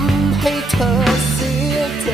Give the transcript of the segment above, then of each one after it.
ำให้เธอเสียใจ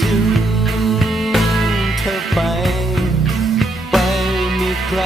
จึงเธอไป ไปมีใคร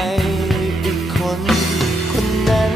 อีกคน คนนั้น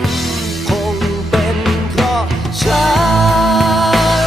คงเป็นเพราะฉั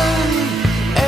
นเอ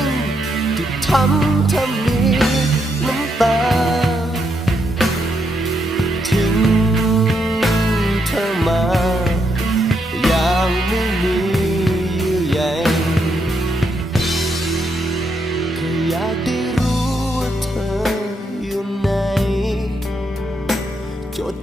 งที่ทำทำนี้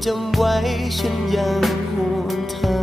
จำไว้ฉันยังห่วงเธอ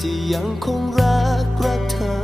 ที่ยังคงรักรักเธอ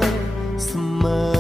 เสมอ